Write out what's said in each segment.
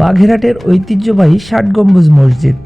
বাঘেরহাটের ঐতিহ্যবাহী ষাট গম্বুজ মসজিদ।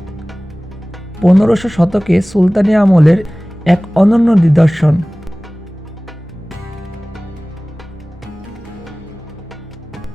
পনেরোশো শতকে সুলতানি আমলের এক অনন্য নিদর্শন।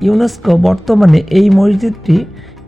ইউনেস্কো বর্তমানে এই মসজিদটি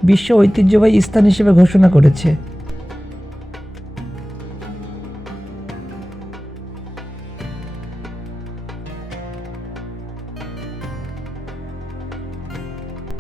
বিশ্ব ঐতিহ্যবাহী স্থান হিসেবে ঘোষণা করেছে।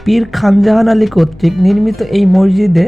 পীর খানজাহান আলী কর্তৃক নির্মিত এই মসজিদে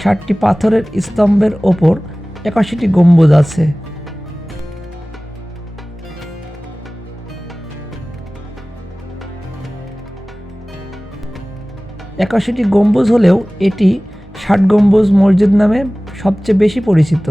ষাটটি পাথরের স্তম্ভের ওপর একাশিটি গম্বুজ আছে। একাশিটি গম্বুজ হলেও এটি ষাট গম্বুজ মসজিদ নামে সবচেয়ে বেশি পরিচিত।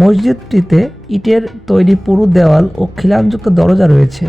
মসজিদটিতে ইটের তৈরি পুরু দেওয়াল ও খিলানযুক্ত দরজা রয়েছে।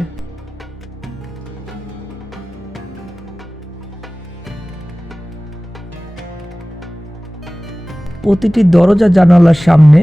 প্রতিটি দরজা জানালার সামনে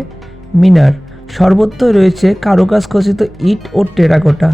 মিনার, সর্বত্রই রয়েছে কারুকাজ খচিত ইট ও টেরাকোটা।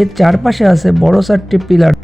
এর চারপাশে আছে বড় চারটি পিলার।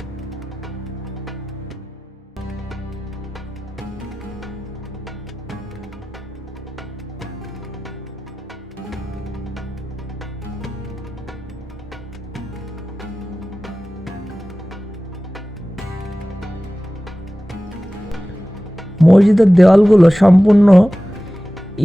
মসজিদের দেওয়ালগুলো সম্পূর্ণ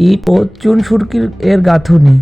ইট ও চুন সুরকির এর গাঁথুনি।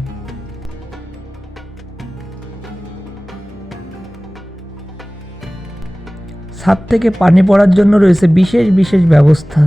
ছাদ থেকে পানি পড়ার জন্য রয়েছে বিশেষ বিশেষ ব্যবস্থা।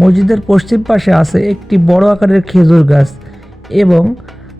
মসজিদের পশ্চিম পাশে আছে একটি বড় আকারের খেজুর গাছ এবং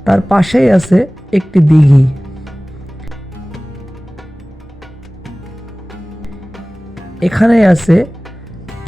তার পাশেই আছে একটি দিঘি। এখানে আছে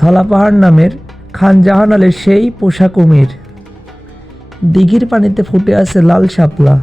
ধলাপাহাড় নামের খান জাহান আলীর সেই পোষা কুমির দিঘির পানিতে ফুটে আছে লাল শাপলা।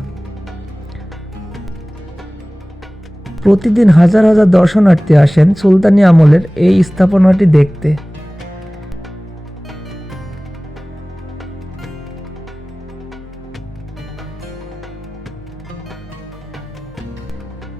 প্রতিদিন হাজার হাজার দর্শনার্থী আসেন সুলতানি আমলের এই স্থাপনাটি দেখতে।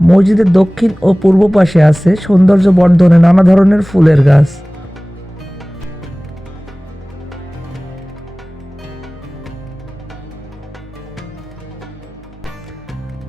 মসজিদের দক্ষিণ ও পূর্ব পাশে আছে সৌন্দর্য বর্ধনে নানা ধরনের ফুলের গাছ।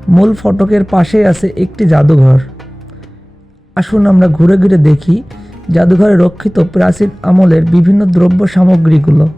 মূল ফটকের পাশেই আছে একটি জাদুঘর। আসুন আমরা ঘুরে ঘুরে দেখি জাদুঘরে রক্ষিত প্রাচীন আমলের বিভিন্ন দ্রব্য সামগ্রীগুলো।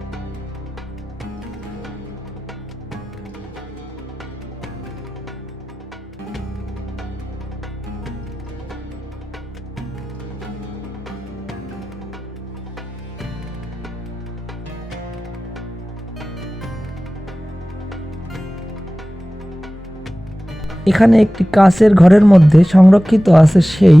এখানে একটি কাঁচের ঘরের মধ্যে সংরক্ষিত আছে সেই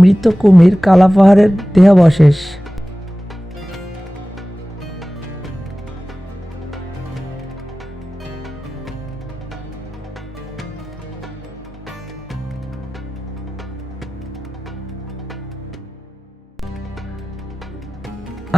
মৃত কুমির কালাপাহাড়ের দেহাবশেষ।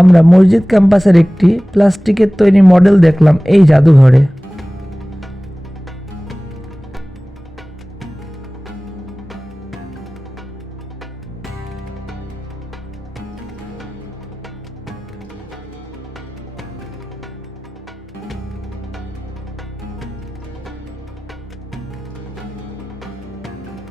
আমরা মসজিদ ক্যাম্পাসের একটি প্লাস্টিকের তৈরি মডেল দেখলাম, এই জাদুঘরে।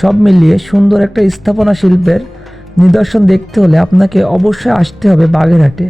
সব মিলিয়ে সুন্দর একটা স্থাপনা শিল্পের নিদর্শন দেখতে হলে আপনাকে অবশ্যই আসতে হবে বাগেরহাটে।